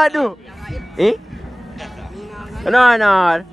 that do? Eh? No, no.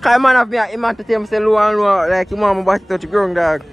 Cause man have me, him have to tell me say low and low, like him want me body touch ground dog.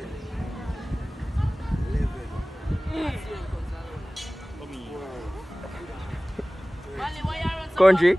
Country?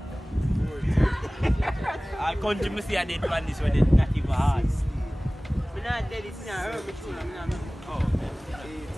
I'll country me see a dead man this one, dead not even hard. Me not dead, it's not hurt me too. Me not. Oh.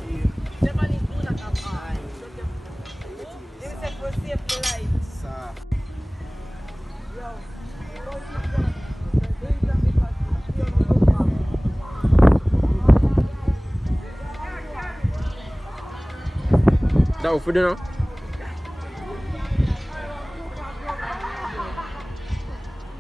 That for dinner?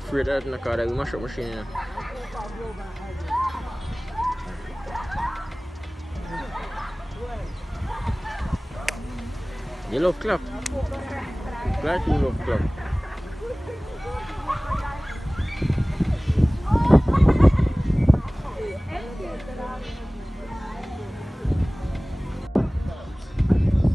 Afraid that in the car, that we mash up machine. Know. You clap. Glad you love clap.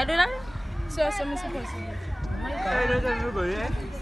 You do that? So, so I'm supposed to do.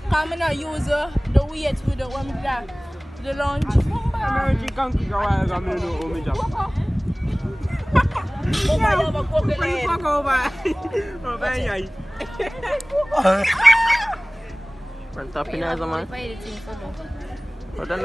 Come and use uh, the weight with the one with that. The lunge. American country go while ago, me know how me job. Put the fuck over. Over here. Man, tapping eyes, man. If I eat it, so don't. But then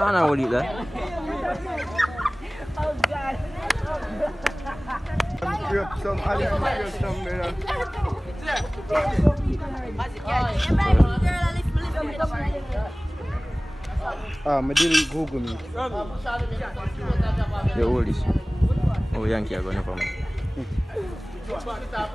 no one will eat that. Some Alice some man. Ah, I didn't Google me. The oldest. Oh, Yankee are going to come.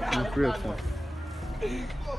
I'm grateful.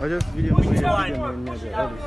I just video for you. Video man, never. Alice.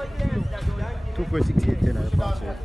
Two four six eight ten. I pass it.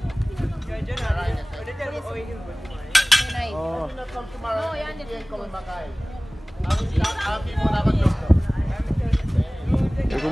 Oh, You can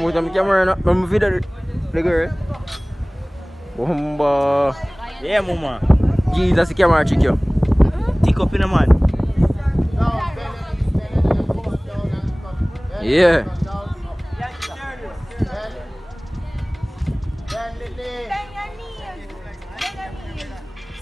move the camera now. Move video the girl. Bomba. Yeah, mama. Jesus, the camera trick you. Tick up in a man. Yeah.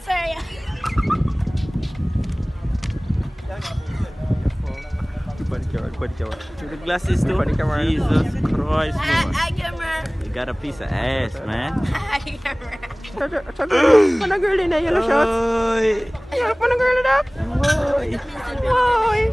Sorry. Body camera, body camera. To the glasses too. Body camera. Jesus Christ, ah, mama. Ah, I camera. You got a piece of ass, man. I ah, camera. It's a girl. Find a girl in there, yellow shorts. Oy. Yeah, find a girl in that. Oy. Boy.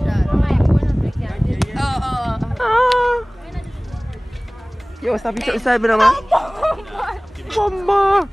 Oh, oh. Ah. Yo, stop it inside me now, man. Bomba.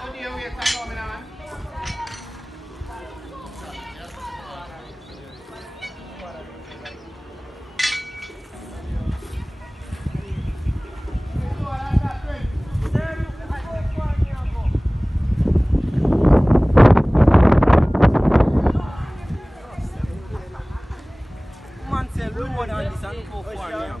Man say load on this and go for now.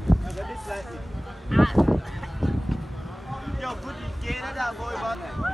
Yo, put the gain of that boy back.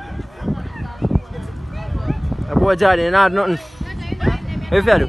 He not nothing. You feel? do?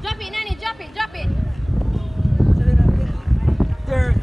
Drop it, Nanny, drop it, drop it. Dirty.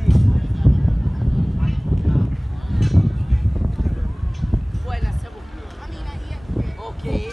Okay.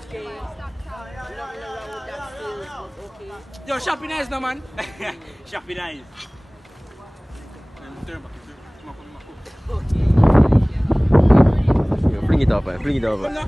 Okay. Okay. Yo, shopping nice no man. Shopping eyes. Yo, fling it up, man. Fling it up. Come now.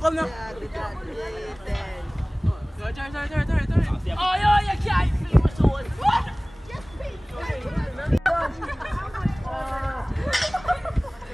Come now. Sorry, sorry, sorry, sorry, sorry, sorry. Oh, yo, you can't feel my soul.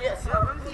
Yes, yeah, man.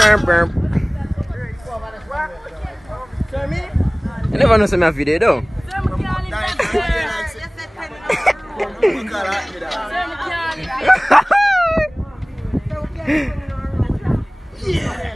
Perm, perm. You never know some video though.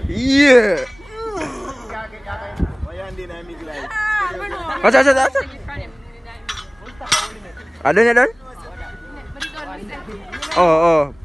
yeah. Watch out, watch out, watch out. Are done, you done? Oh, oh.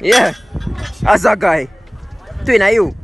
Yeah. That's that guy. Twin, are you?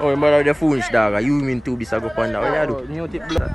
Oh, you mother the foolish dog. You mean two bisa go panda. What you do? New tip blood.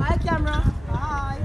Hi, camera. Hi.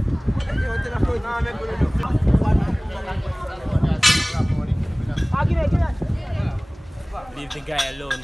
Ah, leave the guy alone.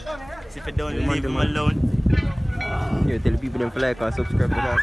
See if you don't leave him alone. You tell people them to like and subscribe to that.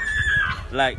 Like,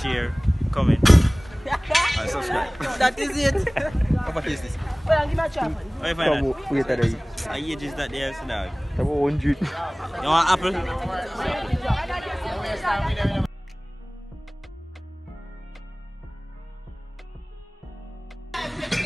share, comment, and subscribe. That is it. What is this? Well, give me a chop. Where you find Come that? on, wait a minute. I age is that there, so dog. Come on, 100. You want apple?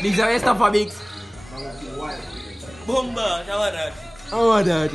Bigs, how you stop for Bigs? Bomba, that was that. Oh, that.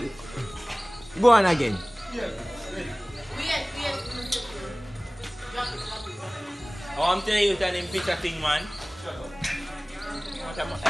Go on again. Oh, I'm telling you, that name picture thing, man. Yeah, man.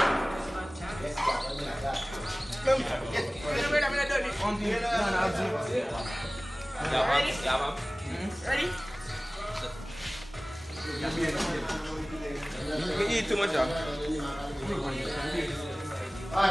You eat too much? Alright,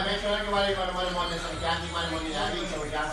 make sure everybody got money money on the ID so we got.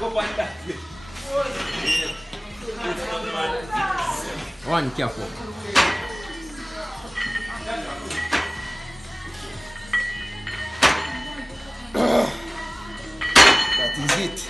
Go that. One careful. That is it.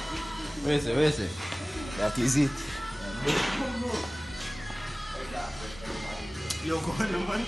Where is it? Where is it? That is it. Yo, go on, man.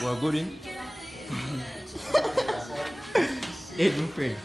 Boy, good in. Eight, my friend.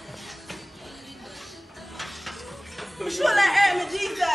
Show that air, me Jesus.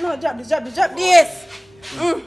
No, drop this, drop this, drop this. Mm.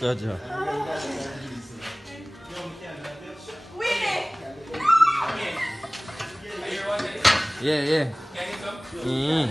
Jaja. Winnie. Yeah, yeah. Mm.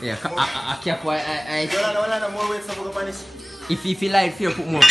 Yeah, ca- I, I, I kept why I, I, Wala na, wala na, more weights na mga panis. if you feel like fear, put more on.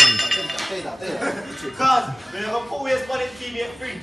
Cause, when you put weights on it, keep it free.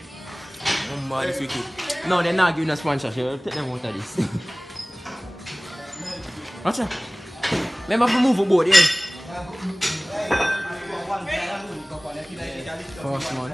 Oh, man, this wicked. No, they're not giving us sponsorship. Take them out of this. Watch out. Remember to move aboard, yeah. First man.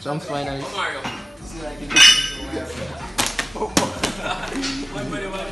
Jump finalist. Oh,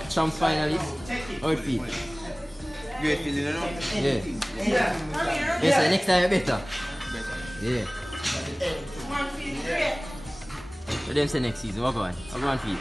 Champs finalist. How it? Great feeling, you know? Yeah. Yes, sir, next time you better. Yeah. So them say next season, what going? What going feel?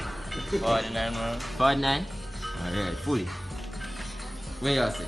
Oh, the nine, man. Forward nine? Alright, fully. Where you all say?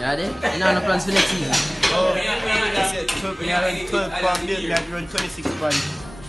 Yeah, there? You know no plans for next season? Oh, I said 12, when you 12 pound build, run 26 pound.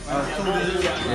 Uh, 2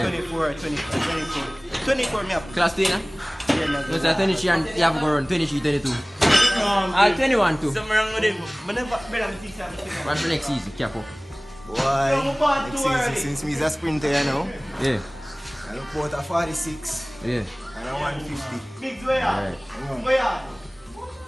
24, 24, 24. 24 me up. Class 2, you know? Yeah, no, No, sir, 23 and you have to go run 23, 22. Ah, 21 too. Something wrong with him. But never, better than 6 One for next season, careful. Why? Next season, since me is a sprinter, you know, Yeah, I look about a 46 yeah. and a 150. Alright.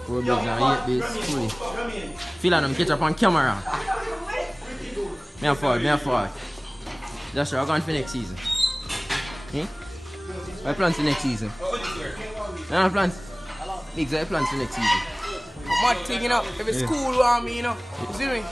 Four bigs and eight base, fully. Feel on them catch up on camera. Me a forward, me a forward. That's right, we're going for next season. Hmm? What plans for next season? No, no plans. Big, what plans for next season? Mad thing, you know. If it's Yeah. school want me, you know. You see me?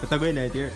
Kata gue na ito.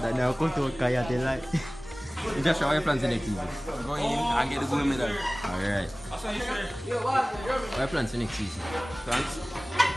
That na ako to kaya tilay. Just what plans for next season? Go in and get the gold medal. Alright. What plans for next season? Plans?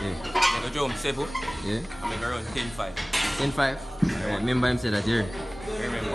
Yeah. Never I drove 7. Yeah. I make around 10 5. 10 5. Alright, remember him said that here. Remember.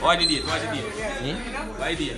What the date? What the date? Eh? What the date?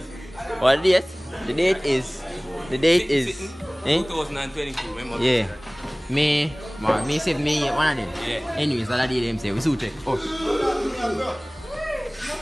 What the date? The date is. The date is. Eh? 2022, remember? Yeah. Me. Ma, me save me one of them. Yeah. Anyways, that day them say we suit it. Oh.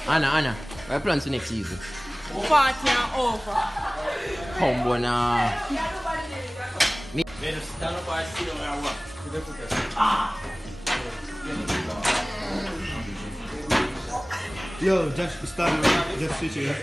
Anna, Anna. What plans for next season? 40 and over. Humble na. May just stand up or sit down. Yo, just start, just switch it. Yes.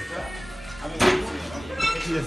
You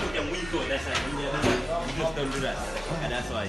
put them wings out, that's right. You just don't do that. And that's why.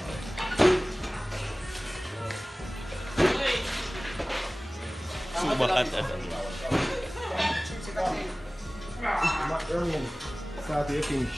Start finish.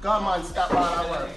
Come on, stop all our work.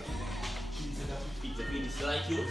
Pizza like you.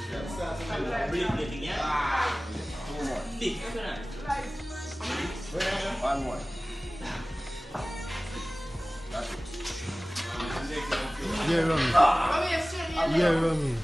Yeah, Rummy. Yeah, Rummy.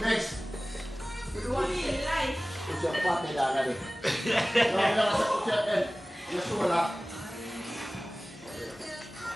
Next. Put your partner down already. No, no, put your head, your shoulder.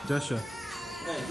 Joshua. Right,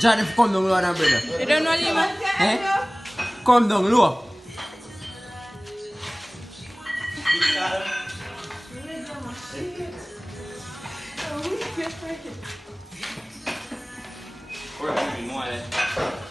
John, if you come down low now, brother. You done, Walima? Eh? Come down low. More or less.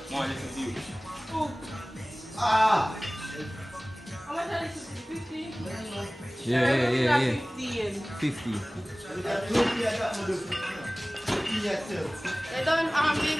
More or less than you. Ah! How much are this? 50? Yeah, yeah, yeah, yeah. 15. 50. You done, um, big?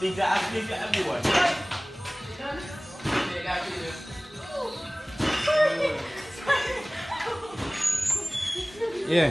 Pizza, I think everyone. Yeah.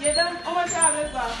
You done? How much are you back?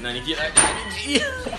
Nah, ni like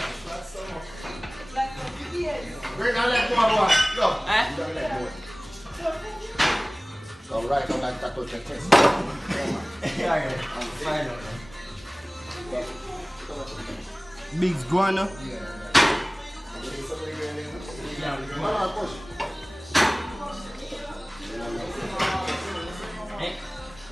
Bring on that one, one. Go. Eh? You don't let go. So right on that that touch your chest. Biggs Guana. Come on,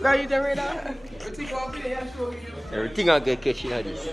Girl, you done read that? Everything I get catching at this.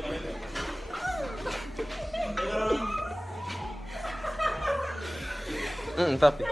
Mm, papi.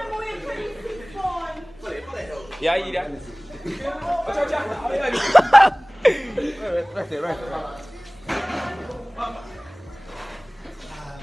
Yeah, you that. Right there, right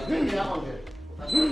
there. Should I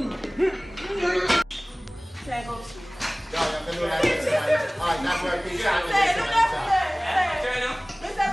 go to? No, I'm going to do that next time. All right, that's where I can get out of this next time. Mr.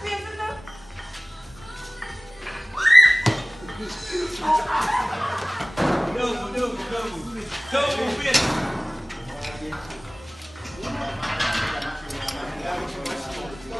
Pierce, Mr.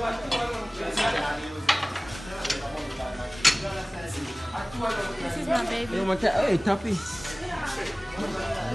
Thank you. This is my baby. Yo, man, ta- hey, Tappy.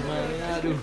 Man, yeah, do.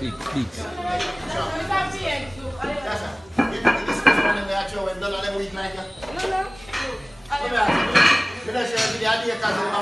Big, big. C'è aiuta a drink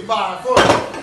up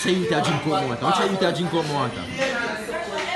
Che yi ta jin komo anta. Che yi ta jin komo anta.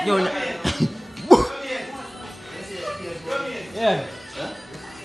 Yo na... Yeah.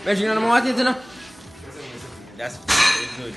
Bet you know what it is now? That's good.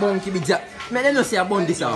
Bon ki bi ja. Men den nou se a bon dis a.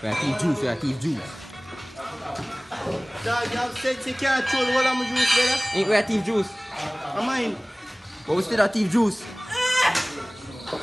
Fè a kif jous, fè a kif jous. Dog, you said you can't throw the whole of my juice, brother. Ain't we are thief juice? I mind. But we still are thief juice.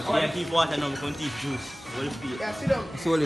Yeah, keep water now, come teeth juice. What the feel? Yeah, sit down. It's all the.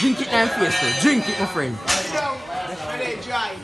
Drink it now, face though. Drink it, my friend. Sit down. Let it dry.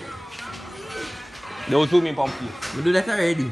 Don't do me pumpkin. We do that already.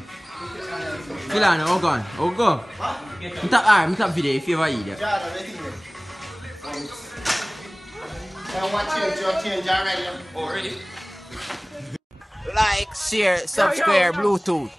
Fill on, oh gone. Oh go. I'm tap, alright, I'm tap video if you ever eat it. Jordan, let it in. And what change? You change already? Already? Oh, like, share, subscribe, Bluetooth.